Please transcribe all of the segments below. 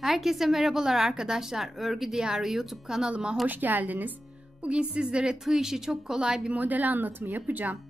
Herkese merhabalar arkadaşlar. Örgü Diyarı YouTube kanalıma hoş geldiniz. Bugün sizlere tığ işi çok kolay bir model anlatımı yapacağım.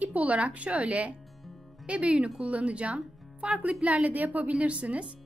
İp olarak şöyle bebe yünü kullanacağım. Farklı iplerle de yapabilirsiniz.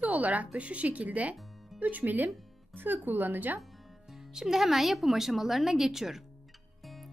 Tığ olarak da şu şekilde 3 milim tığ kullanacağım. Şimdi hemen yapım aşamalarına geçiyorum.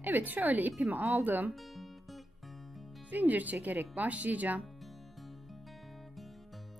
Evet şöyle ipimi aldım. Zincir çekerek başlayacağım.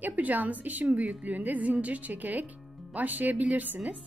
Yapacağınız işin büyüklüğünde zincir çekerek başlayabilirsiniz.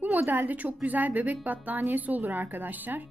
Bu modelde çok güzel bebek battaniyesi olur arkadaşlar.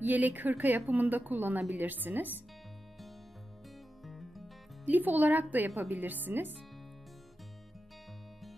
Yelek hırka yapımında kullanabilirsiniz. Lif olarak da yapabilirsiniz.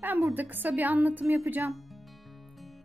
Ben burada kısa bir anlatım yapacağım.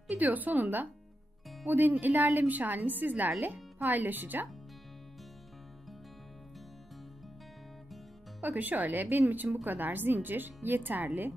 Video sonunda modelin ilerlemiş halini sizlerle paylaşacağım. Bakın şöyle benim için bu kadar zincir yeterli.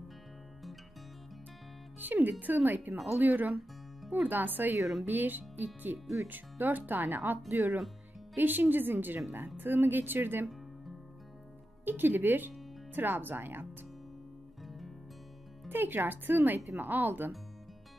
Şimdi tığma ipimi alıyorum. Buradan sayıyorum 1, 2, 3, 4 tane atlıyorum. 5. zincirimden tığımı geçirdim. İkili bir trabzan yaptım. Tekrar tığma ipimi aldım.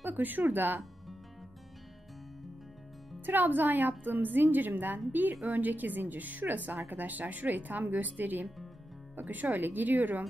Bakın şurada trabzan yaptığım zincirimden bir önceki zincir şurası arkadaşlar. Şurayı tam göstereyim. Bakın şöyle giriyorum.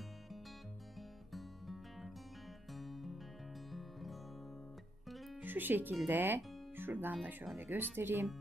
Şu şekilde şuradan da şöyle göstereyim.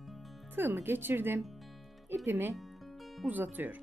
Tığımı geçirdim. İpimi uzatıyorum.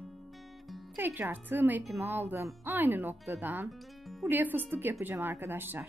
Tekrar tığımı ipimi aldım. Aynı noktadan buraya fıstık yapacağım arkadaşlar.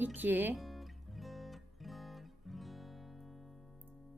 2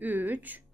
3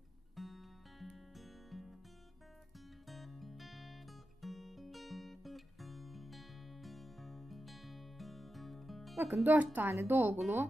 Bakın 4 tane dolgulu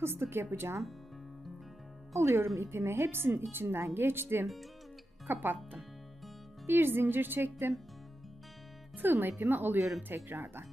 fıstık yapacağım. Alıyorum ipimi. Hepsinin içinden geçtim. Kapattım. Bir zincir çektim. Tığma ipimi alıyorum tekrardan.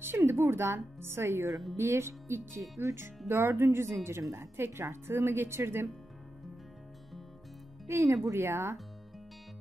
Şimdi buradan sayıyorum. 1, 2, 3, 4. zincirimden tekrar tığımı geçirdim. Ve yine buraya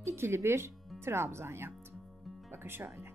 ikili bir trabzan yaptım. Bakın şöyle.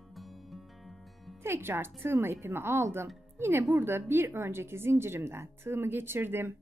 Tekrar tığma ipimi aldım. Yine burada bir önceki zincirimden tığımı geçirdim.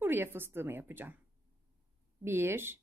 Buraya fıstığımı yapacağım. 1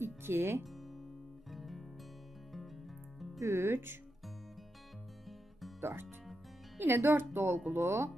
2 3 4 Yine 4 dolgulu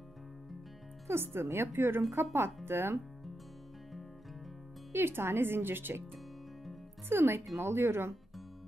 fıstığımı yapıyorum. Kapattım. Bir tane zincir çektim. Tığma ipimi alıyorum.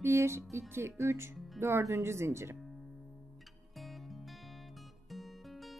1 2 3 dördüncü zincirim.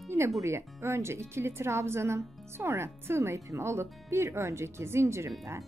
Yine buraya önce ikili trabzanım, sonra tığma ipimi alıp bir önceki zincirimden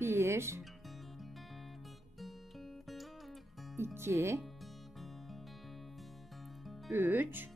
bir, iki, üç,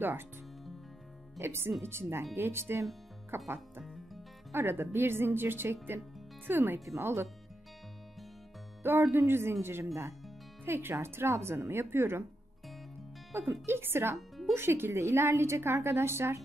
dört. Hepsinin içinden geçtim, kapattım. Arada bir zincir çektim, tığma ipimi alıp dördüncü zincirimden tekrar trabzanımı yapıyorum. Bakın ilk sıra bu şekilde ilerleyecek arkadaşlar.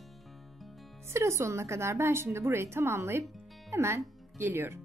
Sıra sonuna kadar ben şimdi burayı tamamlayıp hemen geliyorum.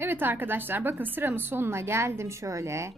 Evet arkadaşlar bakın sıramın sonuna geldim şöyle.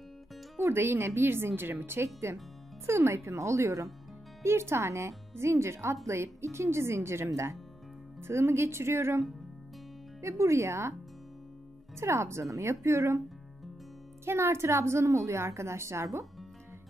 Burada yine bir zincirimi çektim. Tığma ipimi alıyorum. Bir tane zincir atlayıp ikinci zincirimden tığımı geçiriyorum. Ve buraya trabzanımı yapıyorum. Kenar trabzanım oluyor arkadaşlar bu.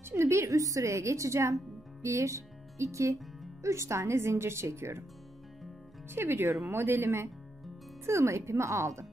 Şimdi bir üst sıraya geçeceğim. 1, 2, 3 tane zincir çekiyorum. Çeviriyorum modelimi. Tığımı ipimi aldım.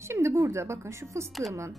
Şimdi burada bakın şu fıstığımın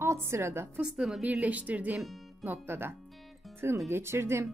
alt sırada fıstığımı birleştirdiğim noktada tığımı geçirdim.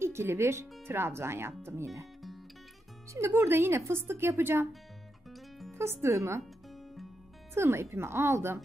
İkili bir trabzan yaptım yine. Şimdi burada yine fıstık yapacağım. Fıstığımı tığma ipimi aldım.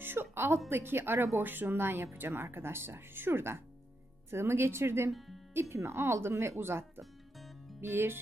Şu alttaki ara boşluğundan yapacağım arkadaşlar. Şuradan. Tığımı geçirdim. ipimi aldım ve uzattım. 1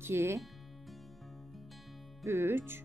2 3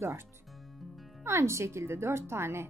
4 Aynı şekilde 4 tane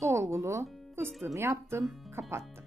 dolgulu fıstığımı yaptım, kapattım.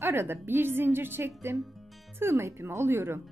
arada bir zincir çektim. Tığma ipimi alıyorum.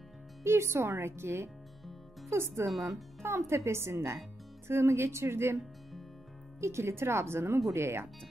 Bir sonraki fıstığımın tam tepesinden tığımı geçirdim. İkili trabzanımı buraya yaptım.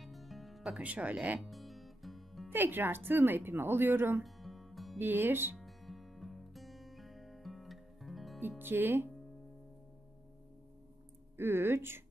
Bakın şöyle. Tekrar tığma ipimi alıyorum. 1 2 3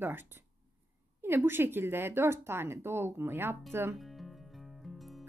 4 Yine bu şekilde 4 tane dolgumu yaptım.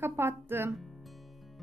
Kapattım.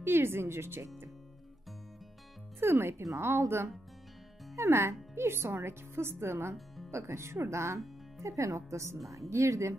Bir zincir çektim. Tığma ipimi aldım. Hemen bir sonraki fıstığımın bakın şuradan tepe noktasından girdim.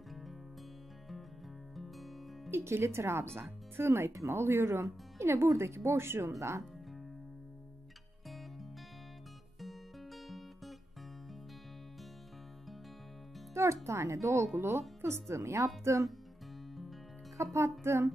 İkili trabzan. Tığma ipimi alıyorum. Yine buradaki boşluğumdan dört tane dolgulu fıstığımı yaptım. Kapattım.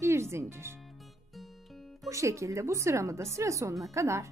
Bir zincir. Bu şekilde bu sıramı da sıra sonuna kadar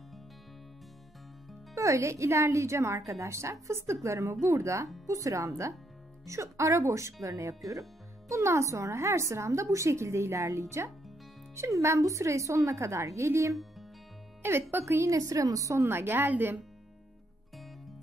böyle ilerleyeceğim arkadaşlar. Fıstıklarımı burada bu sıramda şu ara boşluklarına yapıyorum. Bundan sonra her sıramda bu şekilde ilerleyeceğim. Şimdi ben bu sırayı sonuna kadar geleyim. Evet bakın yine sıramın sonuna geldim.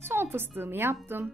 Son fıstığımı yaptım.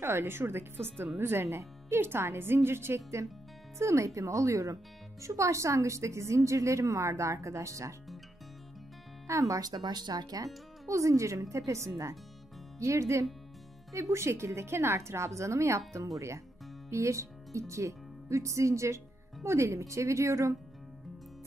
Şöyle şuradaki fıstığımın üzerine bir tane zincir çektim. Tığma ipimi alıyorum. Şu başlangıçtaki zincirlerim vardı arkadaşlar. En başta başlarken o zincirimin tepesinden girdim ve bu şekilde kenar trabzanımı yaptım buraya. 1 2 3 zincir modelimi çeviriyorum.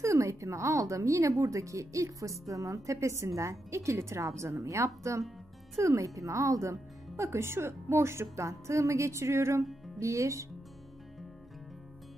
Tığma ipimi aldım. Yine buradaki ilk fıstığımın tepesinden ikili trabzanımı yaptım. Tığma ipimi aldım. Bakın şu boşluktan tığımı geçiriyorum. 1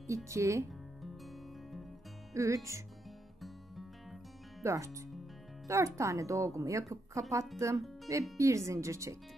2 3 4 4 tane dolgumu yapıp kapattım ve bir zincir çektim.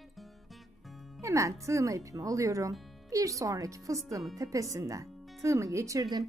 Hemen tığma ipimi alıyorum. Bir sonraki fıstığımın tepesinden tığımı geçirdim.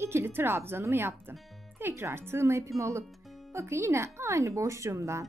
İkili trabzanımı yaptım. Tekrar tığma ipimi alıp bakın yine aynı boşluğumdan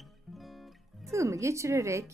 tığımı geçirerek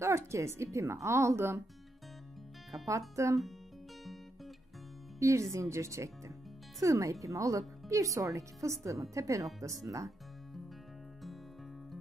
4 kez ipimi aldım. Kapattım bir zincir çektim. Tığma ipimi alıp bir sonraki fıstığımın tepe noktasından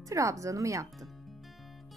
trabzanımı yaptım.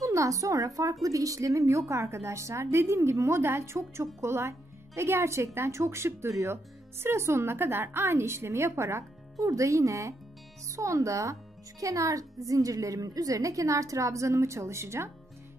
Bundan sonra farklı bir işlemim yok arkadaşlar. Dediğim gibi model çok çok kolay ve gerçekten çok şık duruyor. Sıra sonuna kadar aynı işlemi yaparak burada yine sonda şu kenar zincirlerimin üzerine kenar trabzanımı çalışacağım.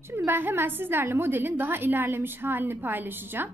Şimdi ben hemen sizlerle modelin daha ilerlemiş halini paylaşacağım.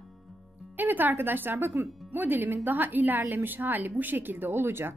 Evet arkadaşlar bakın modelimin daha ilerlemiş hali bu şekilde olacak.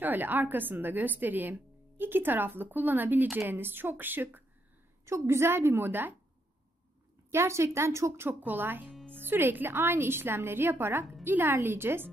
Şöyle arkasında göstereyim. İki taraflı kullanabileceğiniz çok şık, çok güzel bir model. Gerçekten çok çok kolay. Sürekli aynı işlemleri yaparak ilerleyeceğiz.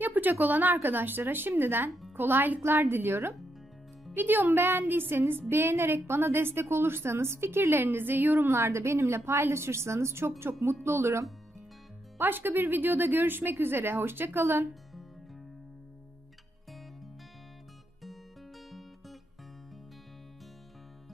Yapacak olan arkadaşlara şimdiden kolaylıklar diliyorum. Videomu beğendiyseniz beğenerek bana destek olursanız fikirlerinizi yorumlarda benimle paylaşırsanız çok çok mutlu olurum. Başka bir videoda görüşmek üzere. Hoşçakalın.